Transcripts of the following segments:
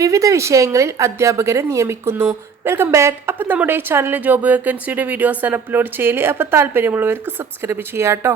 വിവിധ വിഷയങ്ങളിൽ അധ്യാപകരെ നിയമിക്കുന്നു. വെൽക്കം ബാക്ക് അപ്പം നമ്മുടെ ഈ ചാനലിൽ ജോബ് വേക്കൻസിയുടെ വീഡിയോസാണ് അപ്ലോഡ് ചെയ്യൽ. അപ്പം താല്പര്യമുള്ളവർക്ക് സബ്സ്ക്രൈബ് ചെയ്യാം കേട്ടോ.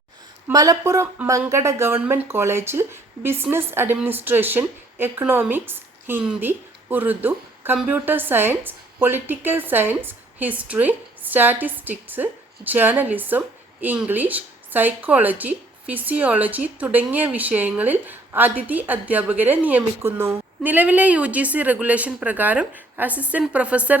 മലപ്പുറം മങ്കട ഗവൺമെന്റ് കോളേജിൽ business administration economics Hindi Urdu computer science political science history statistics journalism English psychology physiology തുടങ്ങിയ വിഷയങ്ങളിൽ അതിഥി അധ്യാപകരെ നിയമിക്കുന്നു. നിലവിലെ യു ജി സി റെഗുലേഷൻ പ്രകാരം അസിസ്റ്റന്റ് പ്രൊഫസർ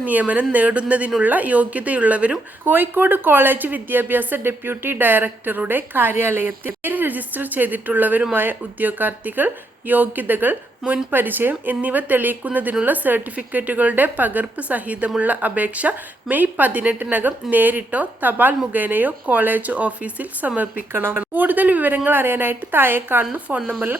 നിയമനം നേടുന്നതിനുള്ള യോഗ്യതയുള്ളവരും കോഴിക്കോട് കോളേജ് വിദ്യാഭ്യാസ ഡെപ്യൂട്ടി ഡയറക്ടറുടെ കാര്യാലയത്തിൽ പേര് രജിസ്റ്റർ ചെയ്തിട്ടുള്ളവരുമായ ഉദ്യോഗാർത്ഥികൾ യോഗ്യതകൾ മുൻപരിചയം എന്നിവ തെളിയിക്കുന്നതിനുള്ള സർട്ടിഫിക്കറ്റുകളുടെ പകർപ്പ് സഹിതമുള്ള അപേക്ഷ മെയ് പതിനെട്ടിനകം നേരിട്ടോ തപാൽ മുഖേനയോ കോളേജ് ഓഫീസിൽ സമർപ്പിക്കണം. കൂടുതൽ വിവരങ്ങൾ അറിയാനായിട്ട് താഴെ കാണുന്ന ഫോൺ നമ്പറിൽ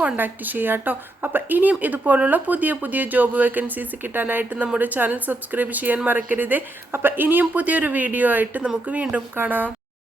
കോൺടാക്ട് ചെയ്യാട്ടോ കേട്ടോ അപ്പം ഇനിയും ഇതുപോലുള്ള പുതിയ പുതിയ ജോബ് വേക്കൻസീസ് കിട്ടാനായിട്ട് നമ്മുടെ ചാനൽ സബ്സ്ക്രൈബ് ചെയ്യാൻ മറക്കരുതേ. അപ്പം ഇനിയും പുതിയൊരു വീഡിയോ ആയിട്ട് നമുക്ക് വീണ്ടും കാണാം.